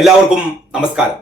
എല്ലാവർക്കും നമസ്കാരം.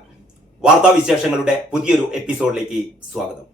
വാർത്താ വിശേഷങ്ങളുടെ പുതിയൊരു എപ്പിസോഡിലേക്ക് സ്വാഗതം.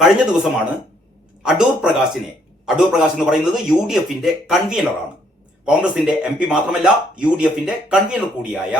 കഴിഞ്ഞ ദിവസമാണ് അടൂർ പ്രകാശിനെ അടൂർ പ്രകാശ് എന്ന് പറയുന്നത് യു ഡി എഫിന്റെ കൺവീനറാണ് കോൺഗ്രസിന്റെ എം പി മാത്രമല്ല യു ഡി എഫിന്റെ കൺവീനർ കൂടിയായ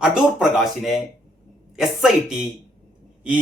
അടൂർ പ്രകാശിനെ എസ് ഐ ടി ഈ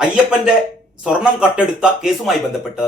അയ്യപ്പന്റെ സ്വർണം കട്ടെടുത്ത കേസുമായി ബന്ധപ്പെട്ട്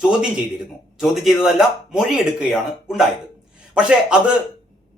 ചോദ്യം ചെയ്തിരുന്നു. ചോദ്യം ചെയ്തതല്ല മൊഴിയെടുക്കുകയാണ് ഉണ്ടായത്. പക്ഷേ അത്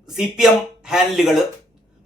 സി പി എം ഹാൻഡിലുകൾ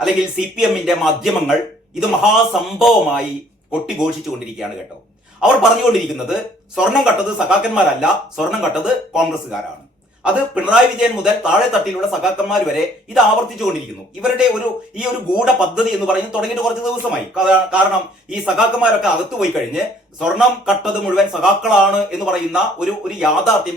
അല്ലെങ്കിൽ സി പി എമ്മിന്റെ മാധ്യമങ്ങൾ ഇത് മഹാസംഭവമായി കൊട്ടിഘോഷിച്ചുകൊണ്ടിരിക്കുകയാണ് കേട്ടോ. അവർ പറഞ്ഞുകൊണ്ടിരിക്കുന്നത് സ്വർണം കട്ടത് സഖാക്കന്മാരല്ല സ്വർണം കട്ടത് കോൺഗ്രസ്സുകാരാണ്. അത് പിണറായി വിജയൻ മുതൽ താഴെ തട്ടിലുള്ള സഖാക്കന്മാർ വരെ ഇത് ആവർത്തിച്ചുകൊണ്ടിരിക്കുന്നു. ഇവരുടെ ഒരു ഈ ഒരു ഗൂഢ പദ്ധതി എന്ന് പറയുന്നത് തുടങ്ങിയിട്ട് കുറച്ച് ദിവസമായി. കാരണം ഈ സഖാക്കന്മാരൊക്കെ അകത്തു പോയി കഴിഞ്ഞ് സ്വർണം കട്ടത് മുഴുവൻ സഖാക്കളാണ് എന്ന് പറയുന്ന ഒരു ഒരു യാഥാർത്ഥ്യം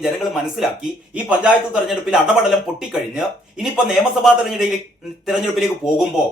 ജനങ്ങൾ മനസ്സിലാക്കി ഈ പഞ്ചായത്ത് തെരഞ്ഞെടുപ്പിൽ അടപടലം പൊട്ടിക്കഴിഞ്ഞ് ഇനിയിപ്പോ നിയമസഭാ തെരഞ്ഞെടുപ്പിലേക്ക് തെരഞ്ഞെടുപ്പിലേക്ക് പോകുമ്പോൾ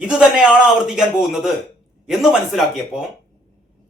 ഇത് തന്നെയാണ് ആവർത്തിക്കാൻ പോകുന്നത് എന്ന് മനസ്സിലാക്കിയപ്പോൾ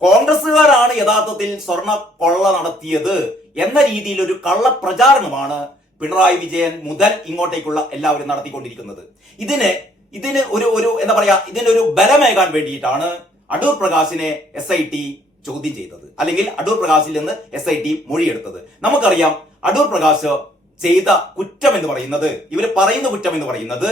കോൺഗ്രസ്സുകാരാണ് യഥാർത്ഥത്തിൽ സ്വർണ കൊള്ള നടത്തിയത്. എന്ന രീതിയിൽ ഒരു കള്ളപ്രചാരണമാണ് പിണറായി വിജയൻ മുതൽ ഇങ്ങോട്ടേക്കുള്ള എല്ലാവരും നടത്തിക്കൊണ്ടിരിക്കുന്നത്. ഇതിന് ഇതിന് ഒരു ഒരു എന്താ പറയാ ഇതിനൊരു ബലമേകാൻ വേണ്ടിയിട്ടാണ് അടൂർ പ്രകാശിനെ എസ് ഐ ടി ചോദ്യം ചെയ്തത്. അല്ലെങ്കിൽ അടൂർ പ്രകാശിൽ നിന്ന് എസ് ഐ ടി മൊഴിയെടുത്തത്. നമുക്കറിയാം അടൂർ പ്രകാശ് ചെയ്ത കുറ്റം എന്ന് പറയുന്നത് ഇവർ പറയുന്ന കുറ്റം എന്ന് പറയുന്നത്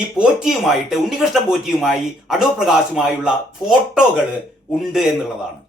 ഈ പോറ്റിയുമായിട്ട് ഉണ്ണികൃഷ്ണൻ പോറ്റിയുമായി അടൂർ പ്രകാശുമായുള്ള ഫോട്ടോകൾ ഉണ്ട് എന്നുള്ളതാണ്.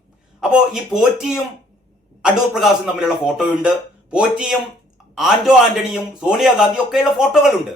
അപ്പോ ഈ പോറ്റിയും അടൂർ പ്രകാശും തമ്മിലുള്ള ഫോട്ടോയുണ്ട് പോറ്റിയും ആന്റോ ആന്റണിയും സോണിയാഗാന്ധിയും ഒക്കെയുള്ള ഫോട്ടോകളുണ്ട്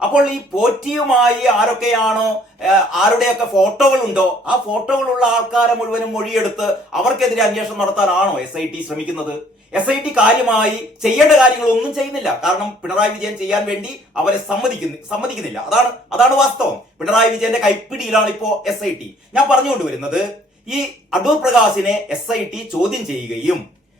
അപ്പോൾ ഈ പോറ്റിയുമായി ആരൊക്കെയാണോ ആരുടെയൊക്കെ ആരുടെയൊക്കെ ഫോട്ടോകളുണ്ടോ ആ ഫോട്ടോകളുള്ള ആൾക്കാരെ മുഴുവനും മൊഴിയെടുത്ത് അവർക്കെതിരെ അന്വേഷണം നടത്താനാണോ എസ് ഐ ടി ശ്രമിക്കുന്നത്? എസ് ഐ ടി കാര്യമായി ചെയ്യേണ്ട കാര്യങ്ങളൊന്നും ചെയ്യുന്നില്ല. കാരണം പിണറായി വിജയൻ ചെയ്യാൻ വേണ്ടി അവരെ സമ്മതിക്കുന്നു സമ്മതിക്കുന്നില്ല. അതാണ് അതാണ് വാസ്തവം. പിണറായി വിജയന്റെ കൈപ്പിടിയിലാണ് ഇപ്പോ എസ് ഐ ടി ഞാൻ പറഞ്ഞുകൊണ്ടുവരുന്നത് ഈ അടൂർ പ്രകാശിനെ എസ് ഐ ടി ചോദ്യം ചെയ്യുകയും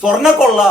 സ്വർണക്കൊള്ള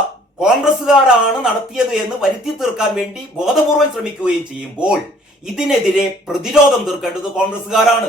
കോൺഗ്രസ്സുകാരാണ് നടത്തിയത് എന്ന് വരുത്തി തീർക്കാൻ വേണ്ടി ബോധപൂർവം ശ്രമിക്കുകയും ചെയ്യുമ്പോൾ ഇതിനെതിരെ പ്രതിരോധം തീർക്കേണ്ടത് കോൺഗ്രസ്സുകാരാണ്.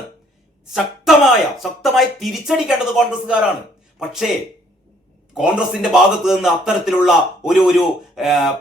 ശക്തമായ ശക്തമായി തിരിച്ചടിക്കേണ്ടത് കോൺഗ്രസ്സുകാരാണ്. പക്ഷേ കോൺഗ്രസിന്റെ ഭാഗത്ത് നിന്ന് അത്തരത്തിലുള്ള ഒരു ഒരു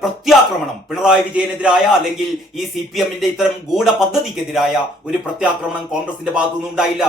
പ്രത്യാക്രമണം പിണറായി വിജയനെതിരായ അല്ലെങ്കിൽ ഈ സി പി എമ്മിന്റെ ഇത്തരം ഗൂഢ പദ്ധതിക്കെതിരായ ഒരു പ്രത്യാക്രമണം കോൺഗ്രസിന്റെ ഭാഗത്തു നിന്ന് ഉണ്ടായില്ല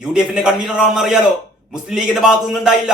യു ഡി എഫിന്റെ കൺവീനറാണെന്ന് അറിയാലോ മുസ്ലിം ലീഗിന്റെ ഭാഗത്തു നിന്ന് ഉണ്ടായില്ല.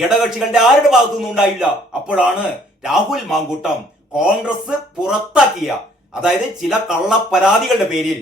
ഘടകകക്ഷികളുടെ ആരുടെ ഭാഗത്തു നിന്നും ഉണ്ടായില്ല. അപ്പോഴാണ് രാഹുൽ മാങ്കൂട്ടം കോൺഗ്രസ് പുറത്താക്കിയ അതായത് ചില കള്ളപ്പരാതികളുടെ പേരിൽ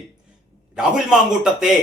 രാഹുൽ മാങ്കൂട്ടത്തെ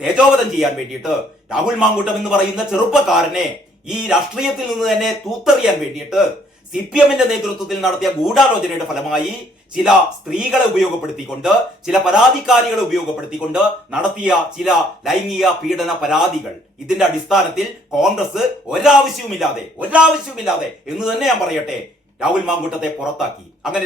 തേജോവധം ചെയ്യാൻ വേണ്ടിയിട്ട് രാഹുൽ മാങ്കൂട്ടം എന്ന് പറയുന്ന ചെറുപ്പക്കാരനെ ഈ രാഷ്ട്രീയത്തിൽ നിന്ന് തന്നെ തൂത്തെറിയാൻ വേണ്ടിയിട്ട് സി പി എമ്മിന്റെ നേതൃത്വത്തിൽ നടത്തിയ ഗൂഢാലോചനയുടെ ഫലമായി ചില സ്ത്രീകളെ ഉപയോഗപ്പെടുത്തിക്കൊണ്ട് ചില പരാതിക്കാരികളെ ഉപയോഗപ്പെടുത്തിക്കൊണ്ട് നടത്തിയ ചില ലൈംഗിക പീഡന പരാതികൾ. ഇതിന്റെ അടിസ്ഥാനത്തിൽ കോൺഗ്രസ് ഒരാവശ്യവുമില്ലാതെ ഒരാവശ്യവുമില്ലാതെ എന്ന് തന്നെ ഞാൻ പറയട്ടെ രാഹുൽ മാങ്കൂട്ടത്തെ പുറത്താക്കി. അങ്ങനെ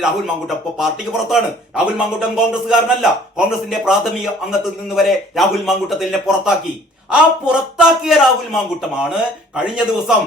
രാഹുൽ മാങ്കൂട്ടം ഇപ്പൊ പാർട്ടിക്ക് പുറത്താണ്. രാഹുൽ മാങ്കൂട്ടം കോൺഗ്രസ്സുകാരനല്ല. കോൺഗ്രസിന്റെ പ്രാഥമിക അംഗത്തിൽ നിന്ന് വരെ രാഹുൽ മാങ്കൂട്ടത്തിനെ പുറത്താക്കി. ആ പുറത്താക്കിയ രാഹുൽ മാങ്കൂട്ടമാണ് കഴിഞ്ഞ ദിവസം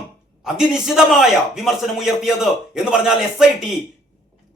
അതിനിശ്ചിതമായ വിമർശനം ഉയർത്തിയത് എന്ന് പറഞ്ഞാൽ എസ് ഐ ടി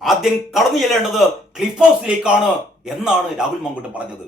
ആദ്യം കടന്നു ചെല്ലേണ്ടത് ക്ലിഫ് ഹൗസിലേക്കാണ് എന്നാണ് രാഹുൽ മങ്കുട്ട് പറഞ്ഞത്.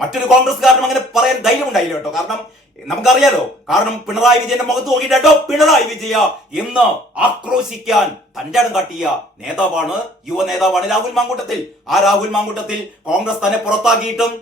മറ്റൊരു കോൺഗ്രസ്സുകാരനും അങ്ങനെ പറയാൻ ധൈര്യമുണ്ടായില്ല കേട്ടോ. കാരണം നമുക്കറിയാലോ കാരണം പിണറായി വിജയന്റെ മുഖത്ത് നോക്കിയിട്ട് പിണറായി വിജയ എന്ന് ആക്രോശിക്കാൻ ഇടം കാട്ടിയ നേതാവാണ് യുവ നേതാവാണ് രാഹുൽ മാങ്കൂട്ടത്തിൽ. ആ രാഹുൽ മാങ്കൂട്ടത്തിൽ കോൺഗ്രസ് തന്നെ പുറത്താക്കിയിട്ടും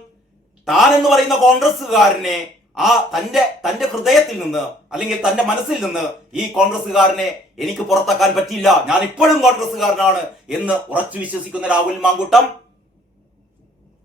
താൻ എന്ന് പറയുന്ന കോൺഗ്രസ്സുകാരനെ ആ തന്റെ തന്റെ ഹൃദയത്തിൽ നിന്ന് അല്ലെങ്കിൽ തന്റെ മനസ്സിൽ നിന്ന് ഈ കോൺഗ്രസ്സുകാരനെ എനിക്ക് പുറത്താക്കാൻ പറ്റില്ല ഞാൻ ഇപ്പോഴും കോൺഗ്രസ്സുകാരനാണ് എന്ന് ഉറച്ചു വിശ്വസിക്കുന്ന രാഹുൽ മാങ്കൂട്ടം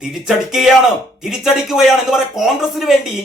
തിരിച്ചടിക്കുകയാണ്. തിരിച്ചടിക്കുകയാണ് എന്ന് പറയാൻ കോൺഗ്രസിന് വേണ്ടി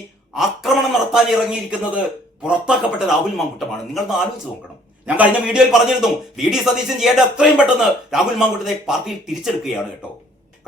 ആക്രമണം നടത്താൻ ഇറങ്ങിയിരിക്കുന്നത് പുറത്താക്കപ്പെട്ട രാഹുൽ മാങ്കുട്ടമാണ്. നിങ്ങളൊന്ന് ആലോചിച്ച് നോക്കണം. ഞാൻ കഴിഞ്ഞ വീഡിയോയിൽ പറഞ്ഞിരുന്നു വി ഡി സതീശൻ ചെയ്യേണ്ട എത്രയും പെട്ടെന്ന് രാഹുൽ മാങ്കൂട്ടത്തെ പാർട്ടിയിൽ തിരിച്ചെടുക്കുകയാണ് കേട്ടോ.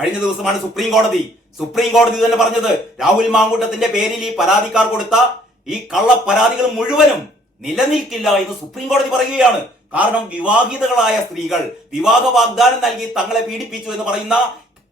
കഴിഞ്ഞ ദിവസമാണ് സുപ്രീം കോടതി. സുപ്രീം കോടതി തന്നെ പറഞ്ഞത് രാഹുൽ മാങ്കുട്ടത്തിന്റെ പേരിൽ ഈ പരാതിക്കാർ കൊടുത്ത ഈ കള്ള പരാതികൾ മുഴുവനും നിലനിൽക്കില്ല എന്ന് സുപ്രീം കോടതി പറയുകയാണ്. കാരണം വിവാഹിതകളായ സ്ത്രീകൾ വിവാഹ വാഗ്ദാനം നൽകി തങ്ങളെ പീഡിപ്പിച്ചു എന്ന് പറയുന്ന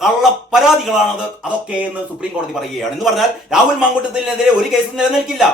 കള്ള പരാതികളാണ് അത് അതൊക്കെ എന്ന് സുപ്രീം കോടതി പറയുകയാണ്. എന്ന് പറഞ്ഞാൽ രാഹുൽ മാങ്കൂട്ടത്തിനെതിരെ ഒരു കേസും നിലനിൽക്കില്ല.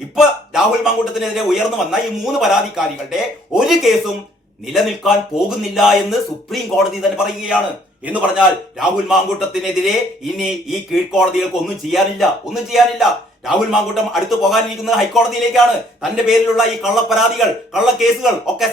ഇപ്പൊ രാഹുൽ മാങ്കൂട്ടത്തിനെതിരെ ഉയർന്നു വന്ന ഈ മൂന്ന് പരാതിക്കാരികളുടെ ഒരു കേസും നിലനിൽക്കാൻ പോകുന്നില്ല എന്ന് സുപ്രീം കോടതി തന്നെ പറയുകയാണ്. എന്ന് പറഞ്ഞാൽ രാഹുൽ മാങ്കൂട്ടത്തിനെതിരെ ഇനി ഈ കീഴ്ക്കോടതികൾക്ക് ഒന്നും ചെയ്യാനില്ല ഒന്നും ചെയ്യാനില്ല. രാഹുൽ മാങ്കൂട്ടം അടുത്തു പോകാനിരിക്കുന്നത് ഹൈക്കോടതിയിലേക്കാണ് തന്റെ പേരിലുള്ള ഈ കള്ളപ്പരാതികൾ കള്ളക്കേസുകൾ ഒക്കെ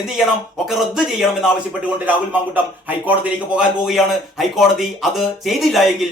എന്ത് ചെയ്യണം? ഒക്കെ റദ്ദ് ചെയ്യണം എന്ന് ആവശ്യപ്പെട്ടുകൊണ്ട് രാഹുൽ മാങ്കുട്ടം ഹൈക്കോടതിയിലേക്ക് പോകാൻ പോവുകയാണ്. ഹൈക്കോടതി അത് ചെയ്തില്ല എങ്കിൽ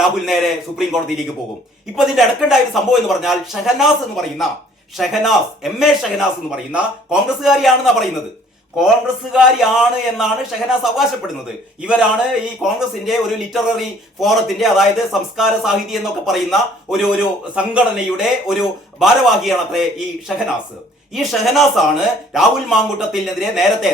രാഹുൽ നേരെ സുപ്രീം കോടതിയിലേക്ക് പോകും. ഇപ്പൊ ഇതിന്റെ ഇടക്കുണ്ടായ ഒരു സംഭവം എന്ന് പറഞ്ഞാൽ ഷഹനാസ് എന്ന് പറയുന്ന ഷഹനാസ് എം എ ഷഹനാസ് എന്ന് പറയുന്ന കോൺഗ്രസ്സുകാരിയാണെന്നാ പറയുന്നത്. കോൺഗ്രസ്സുകാരിയാണ് എന്നാണ് ഷഹനാസ് അവകാശപ്പെടുന്നത്. ഇവരാണ് ഈ കോൺഗ്രസിന്റെ ഒരു ലിറ്റററി ഫോറത്തിന്റെ അതായത് സംസ്കാര സാഹിത്യം എന്നൊക്കെ പറയുന്ന ഒരു ഒരു സംഘടനയുടെ ഒരു ഭാരവാഹിയാണ് അത്രേ ഈ ഷഹനാസ്. ഈ ഷഹനാസ് ആണ് രാഹുൽ മാങ്കുട്ടത്തിനെതിരെ നേരത്തെ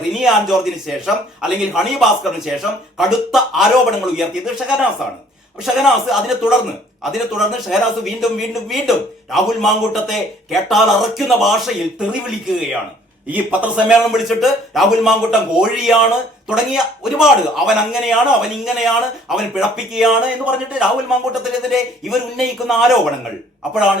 റിനി ആൻ ജോർജിന് ശേഷം അല്ലെങ്കിൽ ഹണി ഭാസ്കറിന് ശേഷം കടുത്ത ആരോപണങ്ങൾ ഉയർത്തിയത് ഷഹനാസ് ആണ് ഷെഹനാസ് അതിനെ തുടർന്ന് അതിനെ തുടർന്ന് ഷഹനാസ് വീണ്ടും വീണ്ടും വീണ്ടും രാഹുൽ മാങ്കൂട്ടത്തെ കേട്ടാൽ അറയ്ക്കുന്ന ഭാഷയിൽ തെറി വിളിക്കുകയാണ്. ഈ പത്രസമ്മേളനം വിളിച്ചിട്ട് രാഹുൽ മാങ്കുട്ടം കോഴിയാണ് തുടങ്ങിയ ഒരുപാട്. അവൻ അങ്ങനെയാണ് അവൻ ഇങ്ങനെയാണ് അവൻ പിഴപ്പിക്കുകയാണ് എന്ന് പറഞ്ഞിട്ട് രാഹുൽ മാങ്കൂട്ടത്തിനെതിരെ ഇവർ ഉന്നയിക്കുന്ന ആരോപണങ്ങൾ. അപ്പോഴാണ്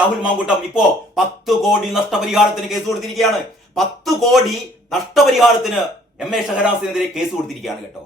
രാഹുൽ മാങ്കൂട്ടം ഇപ്പോ പത്ത് കോടി നഷ്ടപരിഹാരത്തിന് കേസ് കൊടുത്തിരിക്കുകയാണ്. പത്ത് കോടി നഷ്ടപരിഹാരത്തിന് എം എ ഷഹനാസിനെതിരെ കേസ് കൊടുത്തിരിക്കുകയാണ് കേട്ടോ.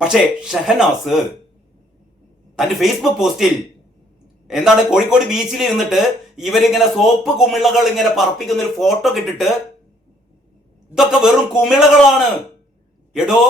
പക്ഷേ ഷഹനാസ് തന്റെ ഫേസ്ബുക്ക് പോസ്റ്റിൽ എന്താണ് കോഴിക്കോട് ബീച്ചിൽ ഇരുന്നിട്ട് ഇവരിങ്ങനെ സോപ്പ് കുമിളകൾ ഇങ്ങനെ പറപ്പിക്കുന്ന ഒരു ഫോട്ടോ കിട്ടിട്ട് ഇതൊക്കെ വെറും കുമിളകളാണ്. എടോ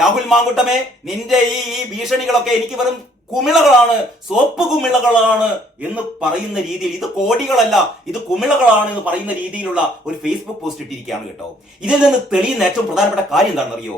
രാഹുൽ മാങ്കുട്ടമേ നിന്റെ ഈ ഈ ഭീഷണികളൊക്കെ എനിക്ക് വെറും കുമിളകളാണ് സോപ്പ് കുമിളകളാണ് എന്ന് പറയുന്ന രീതിയിൽ ഇത് കോടികളല്ല ഇത് കുമിളകളാണ് എന്ന് പറയുന്ന രീതിയിലുള്ള ഒരു ഫേസ്ബുക്ക് പോസ്റ്റ് ഇട്ടിരിക്കുകയാണ് കേട്ടോ. ഇതിൽ നിന്ന് തെളിയുന്ന ഏറ്റവും പ്രധാനപ്പെട്ട കാര്യം എന്താണെന്നറിയോ?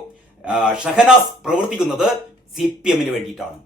ഷഹനാസ് പ്രവർത്തിക്കുന്നത് സി പി എമ്മിന് വേണ്ടിയിട്ടാണ്.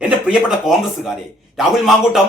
എന്റെ പ്രിയപ്പെട്ട കോൺഗ്രസ്സുകാരെ രാഹുൽ മാങ്കൂട്ടം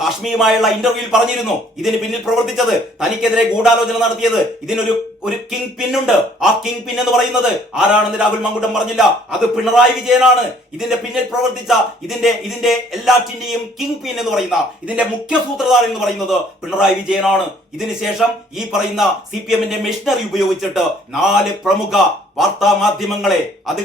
ഹാഷ്മിയുമായുള്ള ഇന്റർവ്യൂവിൽ പറഞ്ഞിരുന്നു. ഇതിന് പിന്നിൽ പ്രവർത്തിച്ചത് തനിക്കെതിരെ ഗൂഢാലോചന നടത്തിയത്. ഇതിനൊരു ഒരു കിങ് പിൻ ഉണ്ട്. ആ കിങ് പിൻ എന്ന് പറയുന്നത് ആരാണെന്ന് രാഹുൽ മങ്കുട്ടം പറഞ്ഞില്ല. അത് പിണറായി വിജയനാണ്. ഇതിന്റെ പിന്നിൽ പ്രവർത്തിച്ച ഇതിന്റെ ഇതിന്റെ എല്ലാറ്റിന്റെയും കിങ് പിൻ എന്ന് പറയുന്ന ഇതിന്റെ മുഖ്യ സൂത്രധാരൻ എന്ന് പറയുന്നത് പിണറായി വിജയനാണ്. ഇതിനുശേഷം ഈ പറയുന്ന സി പി എമ്മിന്റെ മെഷീനറി ഉപയോഗിച്ചിട്ട് നാല് പ്രമുഖ വാർത്താ മാധ്യമങ്ങളെ അത്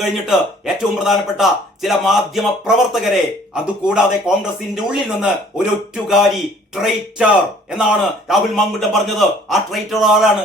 കഴിഞ്ഞിട്ട് ഏറ്റവും പ്രധാനപ്പെട്ട ചില മാധ്യമ പ്രവർത്തകരെ അതുകൂടാതെ കോൺഗ്രസിന്റെ ഉള്ളിൽ നിന്ന് ഒരു ഒറ്റുകാരി ട്രൈറ്റർ എന്നാണ് രാഹുൽ മാങ്കുട്ടം പറഞ്ഞത്. ആ ട്രൈറ്റർ ആരാണ്?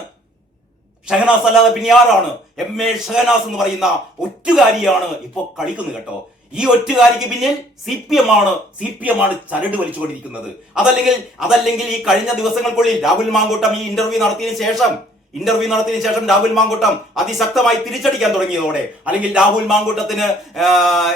ഷഹനാസ് അല്ലാതെ പിന്നെ ആരാണ്? എം എ ഷഹനാസ് എന്ന് പറയുന്ന ഒറ്റുകാരിയാണ് ഇപ്പോ കളിക്കുന്നത് കേട്ടോ. ഈ ഒറ്റുകാരിക്ക് പിന്നിൽ സി പി എം ആണ്. സി പി എം ആണ് ചരട് വലിച്ചുകൊണ്ടിരിക്കുന്നത്. അതല്ലെങ്കിൽ അതല്ലെങ്കിൽ ഈ കഴിഞ്ഞ ദിവസങ്ങൾക്കുള്ളിൽ രാഹുൽ മാങ്കോട്ടം ഈ ഇന്റർവ്യൂ നടത്തിയതിനു ശേഷം ഇന്റർവ്യൂ നടത്തിയതിനു ശേഷം രാഹുൽ മാങ്കൂട്ടം അതിശക്തമായി തിരിച്ചടിക്കാൻ തുടങ്ങിയതോടെ അല്ലെങ്കിൽ രാഹുൽ മാങ്കൂട്ടത്തിന്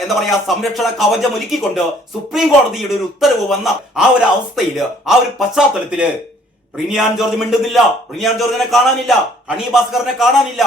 എന്താ പറയാ സംരക്ഷണ കവചം ഒരുക്കിക്കൊണ്ട് സുപ്രീം കോടതിയുടെ ഒരു ഉത്തരവ് വന്ന ആ ഒരു അവസ്ഥയിൽ ആ ഒരു പശ്ചാത്തലത്തിൽ റിനിയാൻ ജോർജ് മിണ്ടുന്നില്ല. റിനിയാൻ ജോർജിനെ കാണാനില്ല. ഹണി ഭാസ്കറിനെ കാണാനില്ല.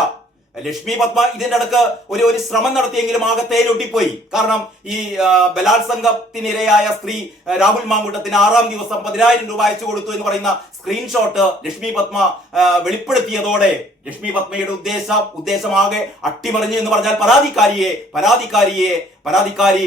ലക്ഷ്മി പത്മ ഇതിന്റെ അടുക്ക് ഒരു ഒരു ശ്രമം നടത്തിയെങ്കിലും ആകെ തേലൊട്ടിപ്പോയി. കാരണം ഈ ബലാത്സംഗത്തിനിരയായ സ്ത്രീ രാഹുൽ മാങ്കൂട്ടത്തിന് ആറാം ദിവസം പതിനായിരം രൂപ അയച്ചു കൊടുത്തു എന്ന് പറയുന്ന സ്ക്രീൻഷോട്ട് ലക്ഷ്മി പത്മ വെളിപ്പെടുത്തിയതോടെ ലക്ഷ്മി പത്മയുടെ ഉദ്ദേശം ഉദ്ദേശമാകെ അട്ടിമറിഞ്ഞു എന്ന് പറഞ്ഞാൽ പരാതിക്കാരിയെ പരാതിക്കാരിയെ പരാതിക്കാരി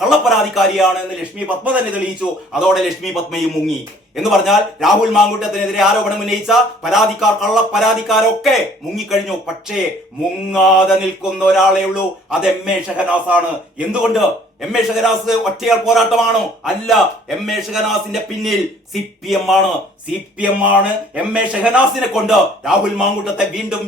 കള്ളപ്പരാതിക്കാരിയാണ് എന്ന് ലക്ഷ്മി പത്മ തന്നെ തെളിയിച്ചു. അതോടെ ലക്ഷ്മി പത്മയും മുങ്ങി. എന്ന് പറഞ്ഞാൽ രാഹുൽ മാങ്കുട്ടത്തിനെതിരെ ആരോപണം ഉന്നയിച്ച പരാതിക്കാർ കള്ള പരാതിക്കാരൊക്കെ മുങ്ങിക്കഴിഞ്ഞു. പക്ഷേ മുങ്ങാതെ നിൽക്കുന്ന ഒരാളെ ഉള്ളൂ. അത് എം എ ഷഹനാസ് ആണ് എന്തുകൊണ്ട്? എം എ ഷഹനാസ് ഒറ്റയാൾ പോരാട്ടമാണോ? അല്ല എം എ ഷഹനാസിന്റെ പിന്നിൽ സി പി എം ആണ്. സി പി എം ആണ് എം എ ഷഹനാസിനെ കൊണ്ട് രാഹുൽ മാങ്കൂട്ടത്തെ വീണ്ടും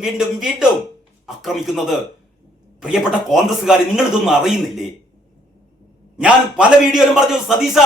വീണ്ടും വീണ്ടും ആക്രമിക്കുന്നത്. പ്രിയപ്പെട്ട കോൺഗ്രസ്സുകാർ നിങ്ങൾ ഇതൊന്നും അറിയുന്നില്ലേ? ഞാൻ പല വീഡിയോയിലും പറഞ്ഞു സതീശ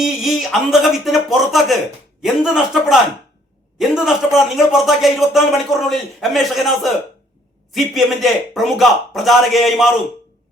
ഈ ഈ അന്തക വിത്തിനെ പുറത്താക്ക്. എന്ത് നഷ്ടപ്പെടാൻ? എന്ത് നഷ്ടപ്പെടാൻ? നിങ്ങൾ പുറത്താക്കിയ ഇരുപത്തിനാല് മണിക്കൂറിനുള്ളിൽ M A Shahanas C P എമ്മിന്റെ പ്രമുഖ പ്രചാരകയായി മാറും.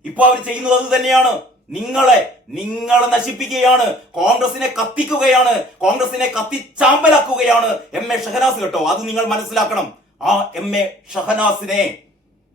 ഇപ്പൊ അവർ ചെയ്യുന്നത് അത് തന്നെയാണ്. നിങ്ങളെ നിങ്ങളെ നശിപ്പിക്കുകയാണ്. കോൺഗ്രസിനെ കത്തിക്കുകയാണ്. കോൺഗ്രസിനെ കത്തിച്ചാമ്പലാക്കുകയാണ് എം എ ഷഹനാസ് കേട്ടോ. അത് നിങ്ങൾ മനസ്സിലാക്കണം. ആ എം എ ഷഹനാസിനെ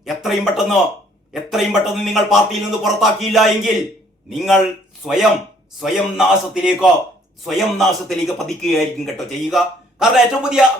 എത്രയും പെട്ടെന്ന് എത്രയും പെട്ടെന്ന് നിങ്ങൾ പാർട്ടിയിൽ നിന്ന് പുറത്താക്കിയില്ല എങ്കിൽ നിങ്ങൾ സ്വയം സ്വയം നാശത്തിലേക്കോ സ്വയം നാശത്തിലേക്ക് പതിക്കുകയായിരിക്കും കേട്ടോ ചെയ്യുക. കാരണം ഏറ്റവും പുതിയ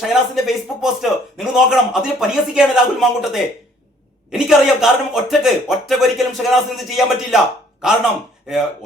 ഷഹനാസിന്റെ ഫേസ്ബുക്ക് പോസ്റ്റ് നിങ്ങൾ നോക്കണം. അതിൽ പരിഹസിക്കുകയാണ് രാഹുൽ മാങ്കൂട്ടത്തെ. എനിക്കറിയാം കാരണം ഒറ്റയ്ക്ക് ഒറ്റക്കൊരിക്കലും ഷഹനാസിന് ചെയ്യാൻ പറ്റില്ല. കാരണം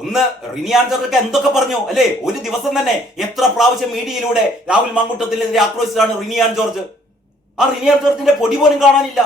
ഒന്ന് റിനിയാൻ ചന്ദ്രക്ക് എന്തൊക്കെ പറഞ്ഞു? അല്ലേ? ഒരു ദിവസം തന്നെ എത്ര പ്രാവശ്യം മീഡിയയിലൂടെ രാഹുൽ മാങ്കൂട്ടത്തിനെതിരെ ആക്രോശിച്ചാണ് റിനിയാൻ ജോർജ്? ആ റിനിയാൻ ജോർജിന്റെ പൊടി പോലും കാണാനില്ല.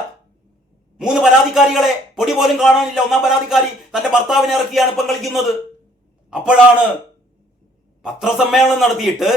മൂന്ന് പരാതിക്കാരികളെ പൊടി പോലും കാണാനില്ല. ഒന്നാം പരാതിക്കാരി തന്റെ ഭർത്താവിനെ ഇറക്കിയാണ് ഇപ്പം കളിക്കുന്നത്. അപ്പോഴാണ് പത്രസമ്മേളനം നടത്തിയിട്ട്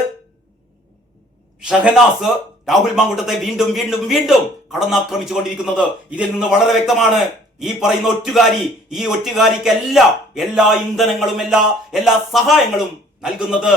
ഷഹനാസ് രാഹുൽ മാങ്കുട്ടത്തെ വീണ്ടും വീണ്ടും വീണ്ടും കടന്നാക്രമിച്ചുകൊണ്ടിരിക്കുന്നത്. ഇതിൽ നിന്ന് വളരെ വ്യക്തമാണ്. ഈ പറയുന്ന ഒറ്റുകാരി ഈ ഒറ്റുകാരിക്ക് എല്ലാ എല്ലാ ഇന്ധനങ്ങളും എല്ലാ എല്ലാ സഹായങ്ങളും നൽകുന്നത്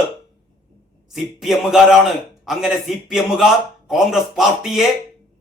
സി പി എമ്മുകാരാണ്. അങ്ങനെ സി പി എമ്മുകാർ കോൺഗ്രസ് പാർട്ടിയെ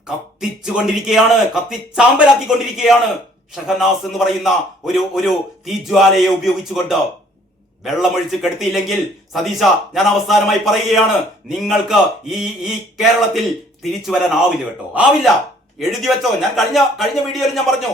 കത്തിച്ചുകൊണ്ടിരിക്കുകയാണ് കത്തിച്ചാമ്പലാക്കിക്കൊണ്ടിരിക്കുകയാണ്. ഷഹനാസ് എന്ന് പറയുന്ന ഒരു ഒരു തീജ്വാലയെ ഉപയോഗിച്ചുകൊണ്ട് വെള്ളമൊഴിച്ച് കെടുത്തിയില്ലെങ്കിൽ സതീശ ഞാൻ അവസാനമായി പറയുകയാണ് നിങ്ങൾക്ക് ഈ ഈ കേരളത്തിൽ തിരിച്ചു വരാൻ ആവില്ല കേട്ടോ. ആവില്ല. എഴുതി വെച്ചോ. ഞാൻ കഴിഞ്ഞ കഴിഞ്ഞ വീഡിയോയിൽ ഞാൻ പറഞ്ഞു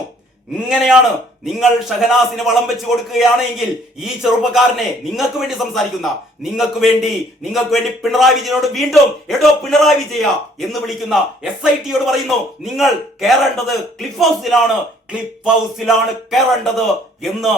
ഇങ്ങനെയാണ് നിങ്ങൾ ഷഹനാസിന് വളം വെച്ച് കൊടുക്കുകയാണെങ്കിൽ ഈ ചെറുപ്പക്കാരനെ നിങ്ങൾക്ക് വേണ്ടി സംസാരിക്കുന്ന നിങ്ങൾക്ക് വേണ്ടി നിങ്ങൾക്ക് വേണ്ടി പിണറായി വിജയനോട് വീണ്ടും എടോ പിണറായി വിജയ എന്ന് വിളിക്കുന്ന എസ് ഐ ടിയോട് പറയുന്നു നിങ്ങൾ കയറേണ്ടത് ക്ലിഫ് ഹൗസിലാണ് ക്ലിഫ് ഹൗസിലാണ് കയറേണ്ടത് എന്ന്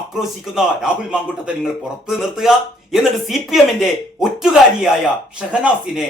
ആക്രോശിക്കുന്ന രാഹുൽ മാങ്കുട്ടത്തെ നിങ്ങൾ പുറത്ത് നിർത്തുക. എന്നിട്ട് സി പി എമ്മിന്റെ ഒറ്റുകാരിയായ ഷഹനാസിനെ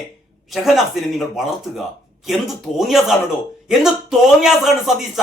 ഷഹനാസിനെ നിങ്ങൾ വളർത്തുക. എന്ത് തോന്നിയാസാണോ എന്ത് തോന്നിയാസാണ് സതീശ?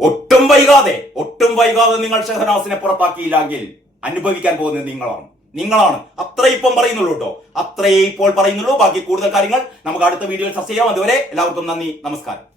ഒട്ടും വൈകാതെ ഒട്ടും വൈകാതെ നിങ്ങൾ ഷഹനാസിനെ പുറത്താക്കിയില്ലെങ്കിൽ അനുഭവിക്കാൻ പോകുന്നത് നിങ്ങളാണ്. നിങ്ങളാണ്. അത്രേ ഇപ്പം പറയുന്നുള്ളൂ കേട്ടോ. അത്രേ ഇപ്പോൾ പറയുന്നുള്ളൂ. ബാക്കി കൂടുതൽ കാര്യങ്ങൾ നമുക്ക് അടുത്ത വീഡിയോയിൽ ചർച്ച ചെയ്യാം. അതുവരെ എല്ലാവർക്കും നന്ദി. നമസ്കാരം.